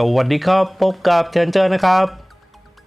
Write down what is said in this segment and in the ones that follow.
สวัสดีครับ พบกับเทนเจอร์นะครับ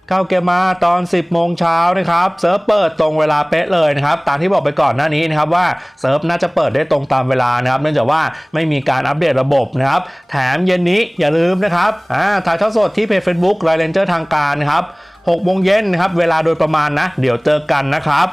เข้าเกมมาตอน 10 โมงเช้านะครับเซิร์ฟเปิดตรงเวลาเป๊ะเลยนะครับตามที่บอกไปก่อนหน้านี้นะครับว่าเซิร์ฟน่าจะเปิดได้ตรงตามเวลานะครับเนื่องจากว่าไม่มีการอัปเดตระบบนะครับแถมเย็นนี้อย่าลืมนะครับอ่าถ่ายทอดสดที่เพจ Facebook ไลเลนเจอร์ทางการนะครับ6โมงเย็นนะครับเวลาโดยประมาณนะ เดี๋ยวเจอกันนะครับ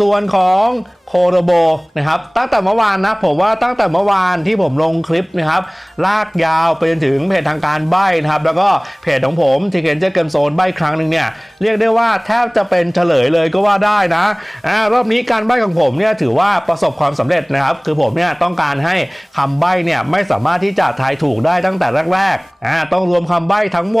ส่วนของ โคโรโบนะครับตั้งแต่เมื่อวานนะผมว่าตั้งแต่เมื่อวานที่ผมลงคลิปนะครับลากยาวไปจนถึงเพจทางการใบ้นะครับแล้วก็เพจของผมที่เคนเจอร์เกมโซนใบ้ครั้งหนึ่งเนี่ยเรียกได้ว่าแทบจะเป็นเฉลยเลยก็ว่าได้นะอ่ารอบนี้การใบ้ของผมเนี่ยถือว่าประสบความสำเร็จนะครับคือผมเนี่ยต้องการให้คำใบ้เนี่ยไม่สามารถที่จะทายถูกได้ตั้งแต่แรกๆอ่าต้องรวมคำใบ้ทั้งหม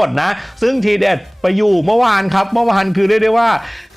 ดนะซึ่งทีเด็ดไปอยู่เมื่อวานครับเมื่อวานคือเรียกได้ว่า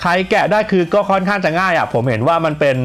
ใครแกะได้คือก็ค่อนข้างจะง่ายอะผมเห็นว่ามันเป็น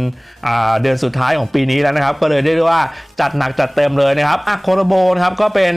เดือนสุดท้ายของปีนี้แล้วนะครับ ก็เลยเรียกได้ว่าจัดหนักจัดเต็มเลยนะครับอะโคโรโบนะครับก็เป็น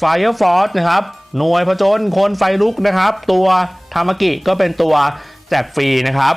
Fire Force นะครับหน่วยผจญคนไฟลุกนะครับ ตัวทามากิก็เป็นตัวแจกฟรีนะครับ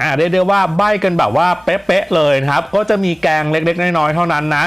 อ่าเรียกได้ว่าใบกันแบบว่าเป๊ะๆเลยนะครับ ก็จะมีแกงเล็กๆน้อยๆเท่านั้นนะ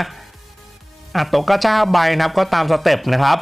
อะตกกระชาใบนะครับก็ตามสเต็ปนะครับ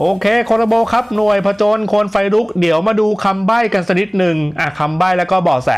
โอเคโคโรโบครับ หน่วยผจญคนไฟลุก เดี๋ยวมาดูคำใบ้กันสักนิดหนึ่งอะคำใบ้แล้วก็บาะแส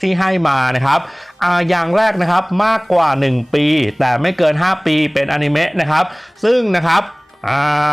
ที่ให้มานะครับอ่าอย่างแรกนะครับมากกว่า 1 ปี แต่ไม่เกิน 5 ปีเป็นอนิเมะนะครับ ซึ่งนะครับอ่า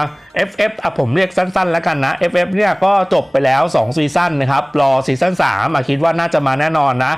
FF อะผมเรียกสั้นๆ แล้วกันนะ FF เนี่ยก็จบไปแล้ว 2 ซีซั่นนะครับ รอซีซั่น3อะคิดว่าน่าจะมาแน่นอนนะ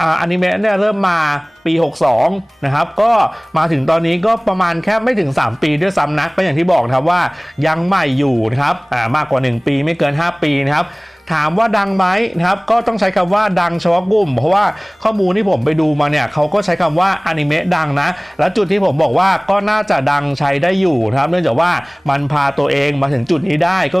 อ่าอนิเมะเนี่ยเริ่มมาปี 62 นะครับ ก็มาถึงตอนนี้ก็ประมาณแค่ไม่ถึง 3 ปีด้วยซ้ำนะก็อย่างที่บอกนะครับว่ายังใหม่อยู่นะครับอ่ามากกว่า 1 ปีไม่เกิน 5 ปีนะครับ ถามว่าดังไหมนะครับก็ต้องใช้คำว่าดังเฉพาะกลุ่ม เพราะว่าข้อมูลที่ผมไปดูมาเนี่ยเขาก็ใช้คำว่าอนิเมะดังนะ และจุดที่ผมบอกว่าก็น่าจะดังใช้ได้อยู่นะครับ เนื่องจากว่ามันพาตัวเองมาถึงจุดนี้ได้ก็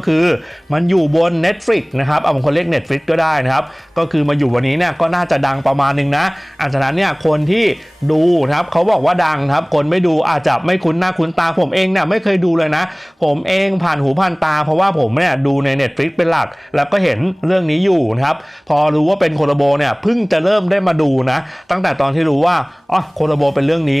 คือ มันอยู่บน Netflix นะครับเอาบางคนเรียก Netflix ก็ได้นะครับ ก็คือมาอยู่วันนี้เนี่ยก็น่าจะดังประมาณหนึงนะอันฉะนั้นเนี่ยคนที่ดูนะครับเขาบอกว่าดังนะครับ คนไม่ดูอาจจะไม่คุ้นหน้าคุ้นตาผมเองเนี่ยไม่เคยดูเลยนะ ผมเองผ่านหูผ่านตา เพราะว่าผมเนี่ยดูใน Netflix เป็นหลัก แล้วก็เห็นเรื่องนี้อยู่นะครับ พอรู้ว่าเป็นโคโลโบเนี่ยเพิ่งจะเริ่มได้มาดูนะ ตั้งแต่ตอนที่รู้ว่าอ๋อโคโลโบเป็นเรื่องนี้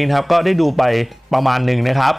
นะครับ ก็ได้ดูไปประมาณหนึ่งนะครับ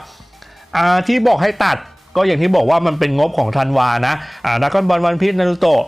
ที่บอกให้ตัดก็อย่างที่บอกว่ามันเป็นงบของทันวานะอ่านักบอลวันพีชนารูโตะ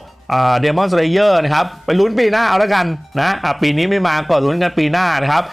เดมอนสเลเยอร์นะครับ ไปลุ้นปีหน้าเอาละกันนะะปีนี้ไม่มาก็ลุ้นกันปีหน้านะครับ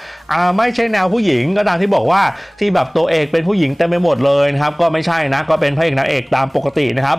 ไม่ใช่แนวผู้หญิงก็ตามที่บอกว่าที่แบบตัวเอกเป็นผู้หญิงเต็มไปหมดเลยนะครับ ก็ไม่ใช่นะ ก็เป็นพระเอกนางเอกตามปกตินะครับ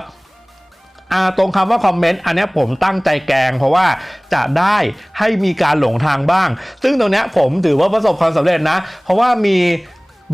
ตรงคำว่าคอมเมนต์อันนี้ผมตั้งใจแกง เพราะว่าจะได้ให้มีการหลงทางบ้าง ซึ่งตรงนี้ผมถือว่าประสบความสำเร็จนะ เพราะว่ามี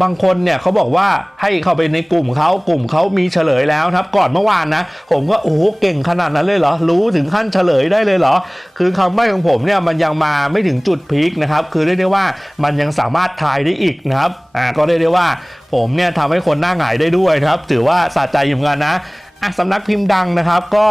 บางคนเนี่ยเขาบอกว่าให้เข้าไปในกลุ่มเขากลุ่มเขามีเฉลยแล้วครับ ก่อนเมื่อวานนะ ผมก็โอ้โหเก่งขนาดนั้นเลยเหรอ รู้ถึงขั้นเฉลยได้เลยเหรอ คือคำใบ้ของผมเนี่ยมันยังมาไม่ถึงจุดพีคนะครับ คือเรียกได้ว่ามันยังสามารถทายได้อีกนะครับอ่าก็เรียกได้ว่าผมเนี่ยทำให้คนหน้าหงายได้ด้วยครับ ถือว่าสะใจอยู่เหมือนกันนะ อะสำนักพิมพ์ดังนะครับก็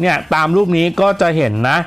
เนี่ยตามรูปนี้ก็จะเห็นนะ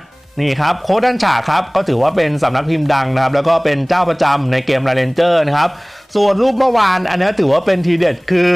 นี่ครับโค้ดด้านฉากครับก็ถือว่าเป็นสำนักพิมพ์ดังนะครับ แล้วก็เป็นเจ้าประจำในเกมรเรนเจอร์นะครับ ส่วนรูปเมื่อวานอันนี้ถือว่าเป็นทีเด็ดคือ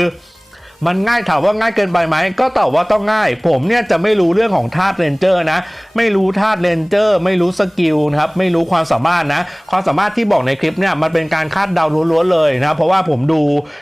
มันง่ายถามว่าง่ายเกินไปไหมก็ตอบว่าต้องง่าย ผมเนี่ยจะไม่รู้เรื่องของธาตุเรนเจอร์นะ ไม่รู้ธาตุเรนเจอร์ ไม่รู้สกิลนะครับไม่รู้ความสามารถนะ ความสามารถที่บอกในคลิปเนี่ยมันเป็นการคาดเดาล้วนๆเลยนะเพราะว่าผมดู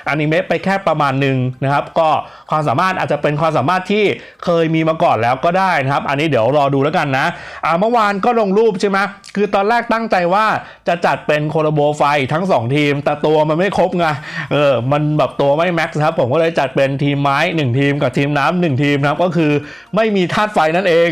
อนิเมะไปแค่ประมาณหนึ่งนะครับ ก็ความสามารถอาจจะเป็นความสามารถที่เคยมีมาก่อนแล้วก็ได้นะครับ อันนี้เดี๋ยวรอดูแล้วกันนะอ่าเมื่อวานก็ลงรูปใช่ไหมคือตอนแรกตั้งใจว่าจะจัดเป็นโคโลโบไฟทั้ง 2 ทีม แต่ตัวมันไม่ครบไงเออมันแบบตัวไม่แม็กซ์ครับผมก็เลยจัดเป็น็นทีมไม้1ทีมกับทีมน้ำหนึ่งทีมนะครับก็คือไม่มีธาตุไฟนั่นเอง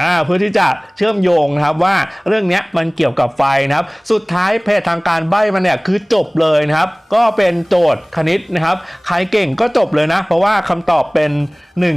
อ่าเพื่อที่จะเชื่อมโยงนะครับว่าเรื่องนี้มันเกี่ยวกับไฟนะครับ สุดท้ายเพจทางการใบ้มันเนี่ยคือจบเลยนะครับ ก็เป็นโจทย์คณิตนะครับ ใครเก่งก็จบเลยนะ เพราะว่าคำตอบเป็น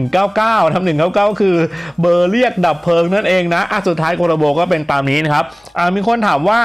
199ทำ199 คือเบอร์เรียกดับเพลิงนั่นเองนะอะสุดท้ายโคโรโบก็เป็นตามนี้นะครับอ่ามีคนถามว่า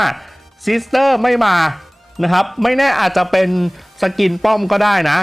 ซิสเตอร์ไม่มานะครับ ไม่แน่อาจจะเป็นสกินป้อมก็ได้นะ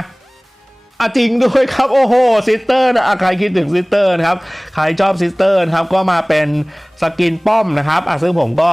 อะจริงด้วยครับ โอ้โหซิสเตอร์นะใครคิดถึงซิสเตอร์นะครับ ใครชอบซิสเตอร์นะครับก็มาเป็นสกินป้อมนะครับอะซึ่งผมก็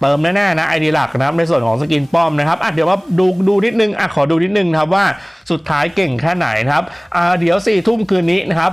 เติมแน่ๆนะไอดีหลักนะครับในส่วนของสกินป้อมนะครับอะเดี๋ยวมาดูดูนิดนึงอะขอดูนิดนึงนะครับว่าสุดท้ายเก่งแค่ไหนนะครับอ่าเดี๋ยว4ี่ทุ่มคืนนี้นะครับ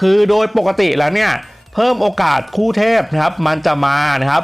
คือโดยปกติแล้วเนี่ย เพิ่มโอกาสคู่เทพนะครับ มันจะมานะครับ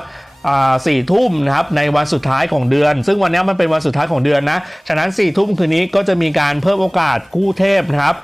สี่ทุ่มนะครับในวันสุดท้ายของเดือน ซึ่งวันนี้มันเป็นวันสุดท้ายของเดือนนะ ฉะนั้น4ี่ทุ่มคืนนี้ก็จะมีการเพิ่มโอกาสกู้เทพนะครับ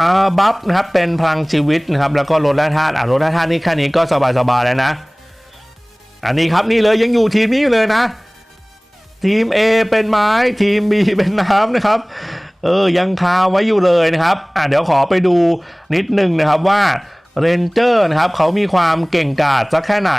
อาบัฟนะครับเป็นพลังชีวิตนะครับแล้วก็ลดแร่ธาตุอะลดแร่ธาตุนี่แค่นี้ก็สบายๆแล้วนะ อันนี้ครับนี่เลยยังอยู่ทีมนี้อยู่เลยนะ ทีม A เป็นไม้ทีม B เป็นน้ำนะครับเออยังคาไว้อยู่เลยนะครับอะเดี๋ยวขอไปดูนิดนึงนะครับว่า เรนเจอร์นะครับเขามีความเก่งกาจสักแค่ไหน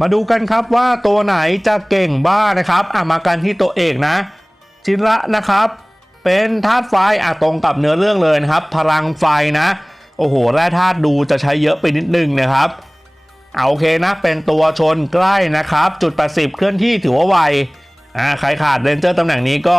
มาดูกันครับว่าตัวไหนจะเก่งบ้างนะครับอะมากันที่ตัวเอกนะชินระนะครับ เป็นธาตุไฟอะตรงกับเนื้อเรื่องเลยนะครับ พลังไฟนะ โอ้โหแร่ธาตุดูจะใช้เยอะไปนิดนึงนะครับเอาโอเคนะ เป็นตัวชนใกล้นะครับ จุด80เคลื่อนที่ถือว่าไวอ่าใครขาดเรนเจอร์ตำแหน่งนี้ก็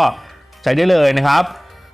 ใช้ได้เลยนะครับ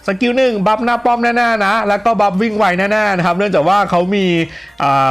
สกิลหนึ่งบัฟหน้าป้อมแน่ๆนะ แล้วก็บัฟวิ่งไวแน่ๆนะครับ เนื่องจากว่าเขามี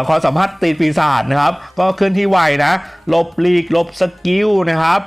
ความสามารถตีปีศาจนะครับ ก็เคลื่อนที่ไวนะลบลีกลบสกิลนะครับ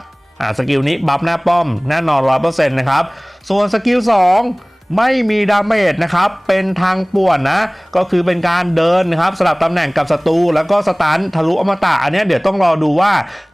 สกิลนี้บัฟหน้าป้อมแน่นอนร้อยเปอร์เซ็นต์นะครับ ส่วนสกิล2ไม่มีดาเมจนะครับ เป็นทางป่วนนะ ก็คือเป็นการเดินนะครับสลับตำแหน่งกับศัตรูแล้วก็สตันทะลุอมตะอันนี้เดี๋ยวต้องรอดูว่า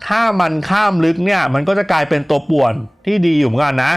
ถ้ามันข้ามลึกเนี่ยมันก็จะกลายเป็นตัวป่วนที่ดีอยู่เหมือนกันนะ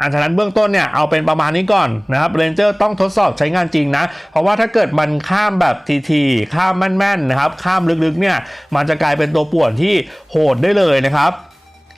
อันฉะนั้นเบื้องต้นเนี่ยเอาเป็นประมาณนี้ก่อนนะครับเรนเจอร์ต้องทดสอบใช้งานจริงนะ เพราะว่าถ้าเกิดมันข้ามแบบทีๆข้ามแม่นๆนะครับข้ามลึกๆเนี่ยมันจะกลายเป็นตัวป่วนที่โหดได้เลยนะครับ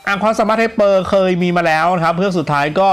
อะความสามารถไฮเปอร์เคยมีมาแล้วนะครับเพื่อสุดท้ายก็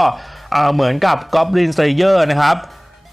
เหมือนกับกอบลินสเยอร์นะครับ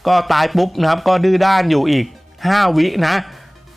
ก็ตายปุ๊บนะครับก็ดื้อด้านอยู่อีก 5 วินะ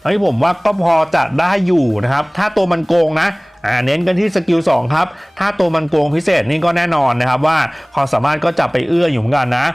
เฮ้ยผมว่าก็พอจะได้อยู่นะครับ ถ้าตัวมันโกงนะ อ่าเน้นกันที่สกิล2ครับ ถ้าตัวมันโกงพิเศษนี่ก็แน่นอนนะครับว่าความสามารถก็จะไปเอื้ออยู่เหมือนกันนะ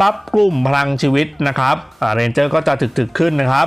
บัฟกลุ่มพลังชีวิตนะครับเรนเจอร์ก็จะถึกๆขึ้นนะครับ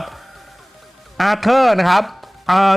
อาร์เธอร์นะครับ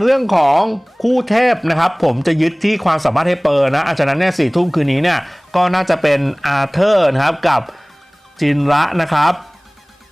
เรื่องของคู่เทพนะครับ ผมจะยึดที่ความสามารถให้เปิดนะอาจารย์นั้นเนี่ยสี่ทุ่มคืนนี้เนี่ยก็น่าจะเป็นอาร์เธอร์นะครับกับจินระนะครับ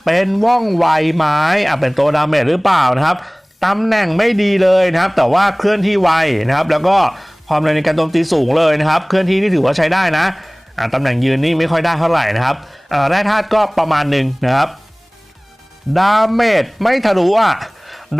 เป็นว่องไวไม้อะเป็นตัวดาเมจหรือเปล่านะครับ ตำแหน่งไม่ดีเลยนะครับ แต่ว่าเคลื่อนที่ไวนะครับ แล้วก็ความเร็วในการโจมตีสูงเลยนะครับ เคลื่อนที่นี่ถือว่าใช้ได้นะตำแหน่งยืนนี่ไม่ค่อยได้เท่าไหร่นะครับอ่าแร่ธาตุก็ประมาณหนึ่งนะครับดาเมจไม่ทะลุอะ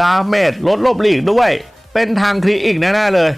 ดาเมจลดลบหลีกด้วย เป็นทางคริอีกแน่ๆเลย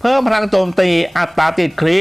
เพิ่มพลังโจมตีอัตราติดคริ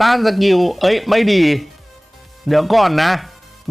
ต้านสกิลเอ้ยไม่ดี เดี๋ยวก่อนนะ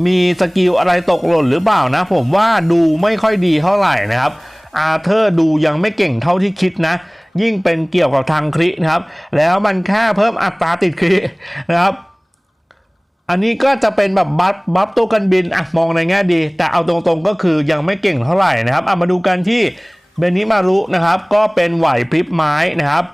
มีสกิลอะไรตกหล่นหรือเปล่านะ ผมว่าดูไม่ค่อยดีเท่าไหร่นะครับอาเธอร์ดูยังไม่เก่งเท่าที่คิดนะ ยิ่งเป็นเกี่ยวกับทางครินะครับ แล้วมันแค่เพิ่มอัตราติดครินะครับ อันนี้ก็จะเป็นแบบบัฟบัฟตัวกันบินอะมองในแง่ดี แต่เอาตรงๆก็คือยังไม่เก่งเท่าไหร่นะครับอะมาดูกันที่เบนิมารุนะครับ ก็เป็นไหวพริบไม้นะครับ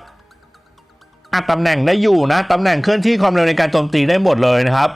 อะตำแหน่งได้อยู่นะตำแหน่งเคลื่อนที่ความเร็วในการโจมตีได้หมดเลยนะครับ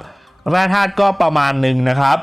แร่ธาตุก็ประมาณหนึ่งนะครับ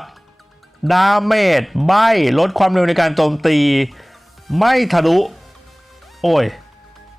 ดาเมจใบลดความเร็วในการโจมตี ไม่ทะลุ โอ้ย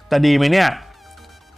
แต่ดีไหมเนี่ย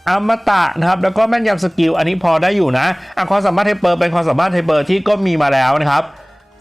อมตะนะครับแล้วก็แม่นยำสกิลอันนี้พอได้อยู่นะอะความสามารถเทเปอร์เป็นความสามารถเทเปอร์ที่ก็มีมาแล้วนะครับ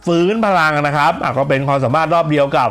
ฟื้นพลังนะครับอะก็เป็นความสามารถรอบเดียวกับ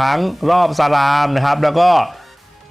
ทั้งรอบซารามนะครับ แล้วก็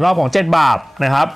รอบของเจ็ดบาปนะครับ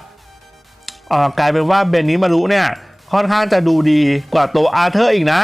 กลายเป็นว่าเบนนี้มารุเนี่ย ค่อนข้างจะดูดีกว่าตัวอาเธอร์อีกนะ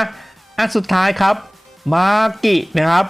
อันสุดท้ายครับ มากินะครับ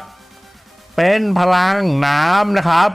เป็นพลังน้ำนะครับ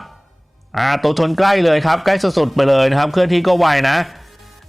อ่าตัวทนใกล้เลยครับ ใกล้สุดๆไปเลยนะครับ เคลื่อนที่ก็ไวนะ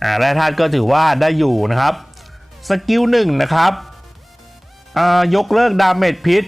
อ่าแร่ธาตุก็ถือว่าได้อยู่นะครับ สกิลหนึ่งนะครับอ่ายกเลิกดาเมจพิษ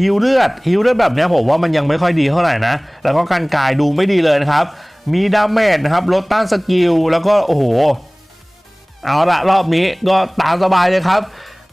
ฮิวเลือดฮิวเลือดแบบนี้ผมว่ามันยังไม่ค่อยดีเท่าไหร่นะ แล้วก็การกายดูไม่ดีเลยนะครับ มีดาเมจนะครับลดต้านสกิลแล้วก็โอ้โห เอาละรอบนี้ก็ตามสบายเลยครับ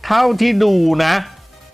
เท่าที่ดูนะ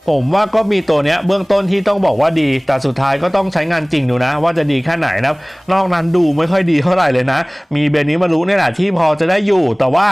ผมว่าก็มีตัวเนี้ยเบื้องต้นที่ต้องบอกว่าดี แต่สุดท้ายก็ต้องใช้งานจริงดูนะ ว่าจะดีแค่ไหนนะครับนอกนั้นดูไม่ค่อยดีเท่าไหร่เลยนะ มีเบนนี้มารู้เนี่ยแหละที่พอจะได้อยู่ แต่ว่า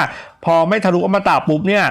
พอไม่ทะลุอมตะปุ๊บเนี่ย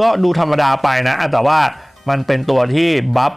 ก็ดูธรรมดาไปนะอะแต่ว่ามันเป็นตัวที่บัฟ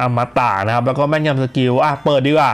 อมตะนะครับ แล้วก็แม่นยำสกิลอะเปิดดีกว่า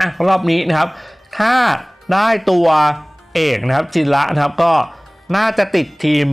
อะรอบนี้นะครับ ถ้าได้ตัว เอกนะครับจินระนะครับก็น่าจะติดทีม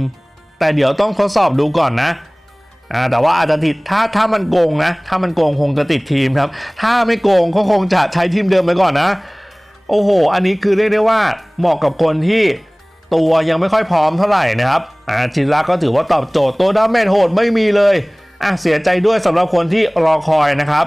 แต่เดี๋ยวต้องทดสอบดูก่อนนะอ่าแต่ว่าอาจจะติดถ้าถ้ามันโกงนะ ถ้ามันโกงคงจะติดทีมครับ ถ้าไม่โกงก็คงจะใช้ทีมเดิมไปก่อนนะ โอ้โห อันนี้คือเรียกได้ว่าเหมาะกับคนที่ตัวยังไม่ค่อยพร้อมเท่าไหร่นะครับอ่าชินระก็ถือว่าตอบโจทย์ตัวดาเมจโหดไม่มีเลยอะเสียใจด้วยสำหรับคนที่รอคอยนะครับ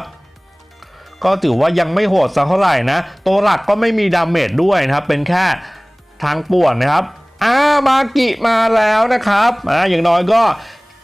ก็ถือว่ายังไม่โหดสักเท่าไหร่นะ ตัวหลักก็ไม่มีดาเมจด้วยนะครับ เป็นแค่ ทางป่วนนะครับอ่ามากิมาแล้วนะครับอ่าอย่างน้อยก็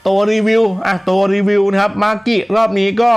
ตัวรีวิวอะตัวรีวิวนะครับมากิรอบนี้ก็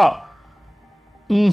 อืม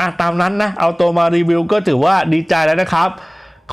อะตามนั้นนะเอาตัวมารีวิวก็ถือว่าดีใจแล้วนะครับ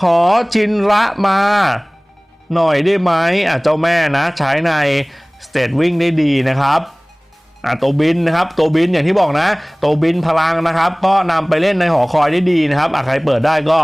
ขอชินละมาหน่อยได้ไหมอะเจ้าแม่นะ ใช้ในสเตทวิ่งได้ดีนะครับอะตัวบินนะครับ ตัวบินอย่างที่บอกนะ ตัวบินพลังนะครับ ก็นำไปเล่นในหอคอยได้ดีนะครับอะใครเปิดได้ก็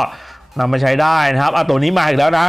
นำมาใช้ได้นะครับอะตัวนี้มาอีกแล้วนะ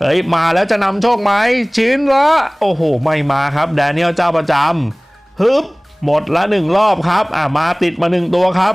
เฮ้ยมาแล้วจะนำโชคไหมชิ้นละโอ้โหไม่มาครับแดเนียลเจ้าประจำฮึบหมดละหนึ่งรอบครับอะมาติดมาหนึ่งตัวครับ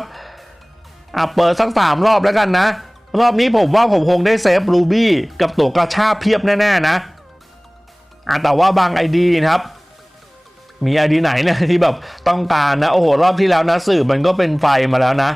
อะเปิดสักสามรอบแล้วกันนะ รอบนี้ผมว่าผมคงได้เซฟรูบี้กับตัวกระชาเพียบแน่ๆนะอะแต่ว่าบางไอดีนะครับ มีไอดีไหนเนี่ยที่แบบต้องการนะ โอ้โหรอบที่แล้วนะสื่อมันก็เป็นไฟมาแล้วนะ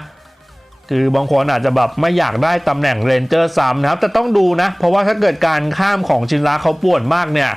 คือบางคนอาจจะแบบไม่อยากได้ตำแหน่งเรนเจอร์ซ้ำนะครับ แต่ต้องดูนะ เพราะว่าถ้าเกิดการข้ามของชินระเขาป่วนมากเนี่ย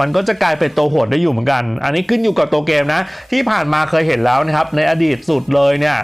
มันก็จะกลายเป็นตัวโหดได้อยู่เหมือนกัน อันนี้ขึ้นอยู่กับตัวเกมนะ ที่ผ่านมาเคยเห็นแล้วนะครับ ในอดีตสุดเลยเนี่ย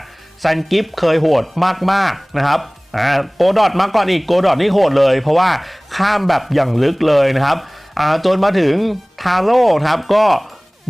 ซันกิฟเคยโหดมากๆนะครับอ่าโกดอดมาก่อนอีกโกดอดนี่โหดเลย เพราะว่าข้ามแบบอย่างลึกเลยนะครับอ่าจนมาถึงทาโร่ครับก็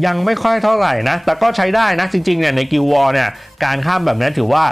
ยังไม่ค่อยเท่าไหร่นะ แต่ก็ใช้ได้นะจริงๆเนี่ยในกิววอร์เนี่ยการข้ามแบบนี้ถือว่า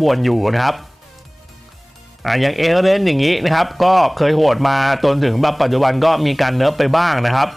ป่วนอยู่นะครับอ่าอย่างเอเรนอย่างนี้นะครับ ก็เคยโหดมาจนถึงแบบปัจจุบันก็มีการเนิร์ฟไปบ้างนะครับ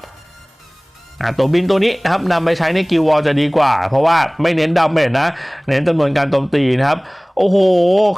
อะตัวบินตัวนี้นะครับนำไปใช้ในกิววอลจะดีกว่า เพราะว่าไม่เน้นดาเมจนะ เน้นจำนวนการโจมตีนะครับ โอ้โห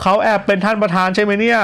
เขาแอบเป็นท่านประธานใช่ไหมเนี่ย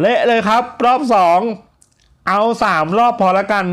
เละเลยครับ รอบ 2 เอา 3 รอบพอละกัน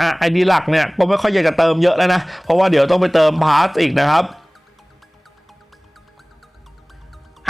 อะไอดีหลักเนี่ยก็ไม่ค่อยอยากจะเติมเยอะแล้วนะ เพราะว่าเดี๋ยวต้องไปเติมพาร์ทอีกนะครับ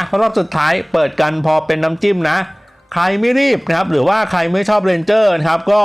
อะรอบสุดท้ายเปิดกันพอเป็นน้ำจิ้มนะ ใครไม่รีบนะครับ หรือว่าใครไม่ชอบเรนเจอร์นะครับ ก็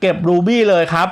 เก็บรูบี้เลยครับ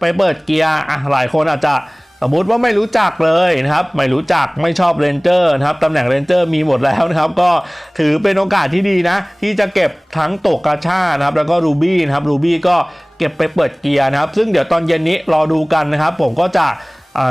ไปเปิดเกียร์อะหลายคนอาจจะสมมติว่าไม่รู้จักเลยนะครับ ไม่รู้จักไม่ชอบเรนเจอร์นะครับตำแหน่งเรนเจอร์มีหมดแล้วนะครับ ก็ถือเป็นโอกาสที่ดีนะ ที่จะเก็บทั้งตกกาชานะครับ แล้วก็รูบี้นะครับรูบี้ก็เก็บไปเปิดเกียร์นะครับ ซึ่งเดี๋ยวตอนเย็นนี้รอดูกันนะครับ ผมก็จะ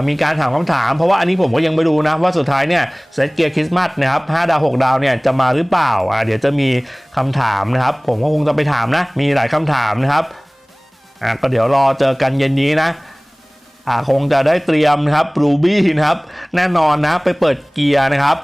มีการถามคำถาม เพราะว่าอันนี้ผมก็ยังไม่รู้นะ ว่าสุดท้ายเนี่ยเซตเกียร์คริสต์มาสนะครับ5ดาว6ดาวเนี่ยจะมาหรือเปล่าอ่าเดี๋ยวจะมีคำถามนะครับ ผมก็คงจะไปถามนะ มีหลายคำถามนะครับอ่าก็เดี๋ยวรอเจอกันเย็นนี้นะอ่าคงจะได้เตรียมนะครับรูบี้นะครับ แน่นอนนะไปเปิดเกียร์นะครับ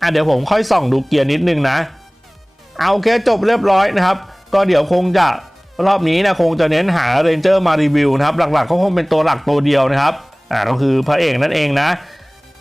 อ่าเดี๋ยวผมค่อยส่องดูเกียร์นิดนึงนะ เอาโอเคจบเรียบร้อยนะครับ ก็เดี๋ยวคงจะรอบนี้นะคงจะเน้นหาเรนเจอร์มารีวิวนะครับ หลักๆก็คงเป็นตัวหลักตัวเดียวนะครับ อ่าก็คือพระเอกนั่นเองนะ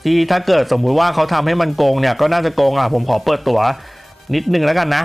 ที่ถ้าเกิดสมมุติว่าเขาทำให้มันโกงเนี่ยก็น่าจะโกงอะผมขอเปิดตั๋วนิดนึงแล้วกันนะ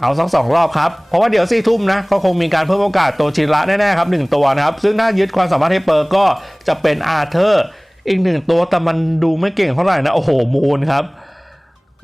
เอาสักสองรอบครับ เพราะว่าเดี๋ยวสี่ทุ่มนะก็คงมีการเพิ่มโอกาสตัวชิระแน่ๆครับหนึ่งตัวนะครับ ซึ่งถ้ายึดความสามารถให้เปิดก็จะเป็นอาร์เธอร์อีกหนึ่งตัวแต่มันดูไม่เก่งเท่าไหร่นะโอ้โหมูนครับ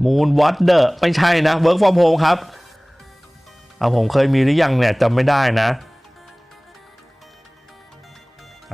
มูนวัตเดอร์ไม่ใช่นะเวิร์กฟอร์มโฮมครับเอาผมเคยมีหรือยังเนี่ยจำไม่ได้นะ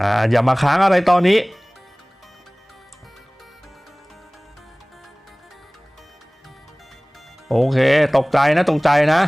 อ่าอย่ามาค้างอะไรตอนนี้ โอเค ตกใจนะตกใจนะ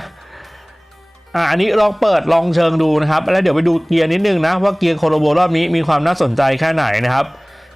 อ่าอันนี้ลองเปิดลองเชิงดูนะครับ แล้วเดี๋ยวไปดูเกียร์นิดนึงนะ ว่าเกียร์โคโรโบรอบนี้มีความน่าสนใจแค่ไหนนะครับ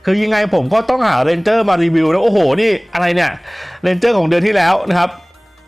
คือยังไงผมก็ต้องหาเรนเจอร์มารีวิวนะโอ้โห นี่อะไรเนี่ยเรนเจอร์ของเดือนที่แล้วนะครับ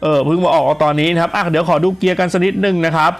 เออเพิ่งมาออกตอนนี้นะครับอะเดี๋ยวขอดูเกียร์กันสักนิดนึงนะครับ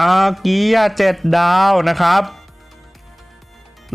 อาเกียร์เจ็ดดาวนะครับ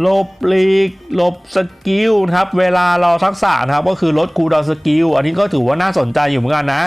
หลบหลีกหลบสกิลนะครับ เวลาเราทักษะนะครับ ก็คือลดคูลดาวน์สกิล อันนี้ก็ถือว่าน่าสนใจอยู่เหมือนกันนะ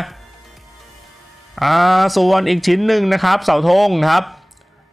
อ่า ส่วนอีกชิ้นหนึ่งนะครับ เสาธงนะครับ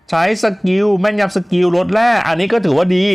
ใช้สกิลแม่นยำสกิลลดแร่อันนี้ก็ถือว่าดี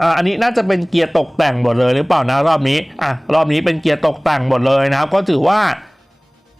อ่า อันนี้น่าจะเป็นเกียร์ตกแต่งหมดเลยหรือเปล่านะรอบนี้ อะ รอบนี้เป็นเกียร์ตกแต่งหมดเลยนะครับ ก็ถือว่า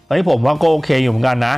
เฮ้ยผมว่าก็โอเคอยู่เหมือนกันนะ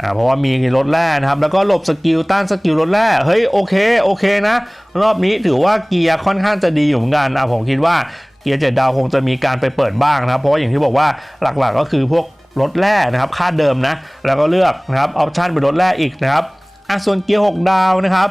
อ่าเพราะว่ามีรถแร่นะครับ แล้วก็หลบสกิลต้านสกิลรถแร่เฮ้ยโอเคโอเคนะ รอบนี้ถือว่าเกียร์ค่อนข้างจะดีอยู่เหมือนกันอ่าผมคิดว่าเกียร์เจ็ดดาวคงจะมีการไปเปิดบ้างนะครับ เพราะว่าอย่างที่บอกว่าหลักๆก็คือพวกรถแร่นะครับค่าเดิมนะ แล้วก็เลือกนะครับออปชันเป็นรถแร่อีกนะครับอะส่วนเกียร์6ดาวนะครับ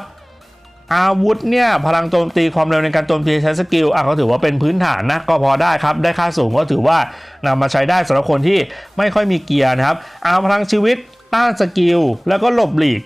อาวุธเนี่ยพลังโจมตีความเร็วในการโจมตีใช้สกิลอะก็ถือว่าเป็นพื้นฐานนะก็พอได้ครับ ได้ค่าสูงก็ถือว่านำมาใช้ได้สำหรับคนที่ไม่ค่อยมีเกียร์นะครับอาพลังชีวิต ต้านสกิลแล้วก็หลบหลีก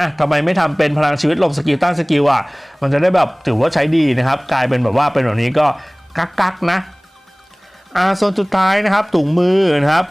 อะทำไมไม่ทำเป็นพลังชีวิตหลมสกิลต้านสกิลอะมันจะได้แบบถือว่าใช้ดีนะครับ กลายเป็นแบบว่าเป็นแบบนี้ก็กักกักนะอ่าส่วนสุดท้ายนะครับถุงมือนะครับ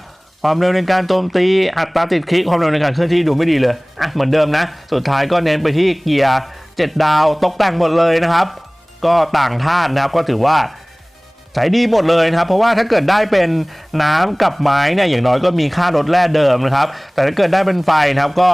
ความเร็วในการโจมตีอัตราติดคลิกความเร็วในการเคลื่อนที่ดูไม่ดีเลยอะเหมือนเดิมนะ สุดท้ายก็เน้นไปที่เกียร์7ดาวตกแต่งหมดเลยนะครับ ก็ต่างธาตุนะครับก็ถือว่า ใช้ดีหมดเลยนะครับ เพราะว่าถ้าเกิดได้เป็นน้ำกับไม้เนี่ยอย่างน้อยก็มีค่าลดแร่เดิมนะครับ แต่ถ้าเกิดได้เป็นไฟนะครับก็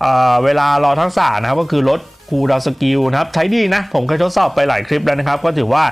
เเวลารอทักษะนะครับก็คือลดคูลดาวสกิลนะครับ ใช้ดีนะ ผมเคยทดสอบไปหลายคลิปแล้วนะครับ ก็ถือว่า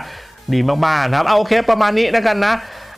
ดีมากๆนะครับ เอาโอเคประมาณนี้แล้วกันนะ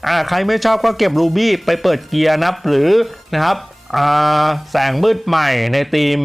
อ่าใครไม่ชอบก็เก็บรูบี้ไปเปิดเกียร์นะครับหรือนะครับอ่าแสงมืดใหม่ในธีม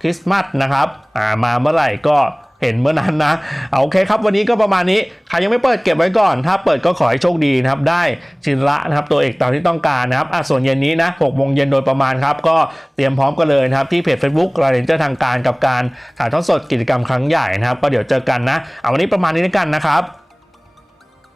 คริสต์มาสนะครับอ่ามาเมื่อไหร่ก็ เห็นเมื่อนั้นนะเอาโอเคครับวันนี้ก็ประมาณนี้ใครยังไม่เปิดเก็บไว้ก่อน ถ้าเปิดก็ขอให้โชคดีนะครับ ได้ชินละนะครับตัวเอกตามที่ต้องการนะครับอะส่วนเย็นนี้นะ6โมงเย็นโดยประมาณครับก็เตรียมพร้อมกันเลยนะครับที่เพจ Facebook รายเรนเจอร์ทางการกับการถ่ายทอดสดกิจกรรมครั้งใหญ่นะครับ ก็เดี๋ยวเจอกันนะเอาวันนี้ประมาณนี้แล้วกันนะครับ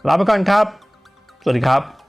ลาไปก่อนครับ สวัสดีครับ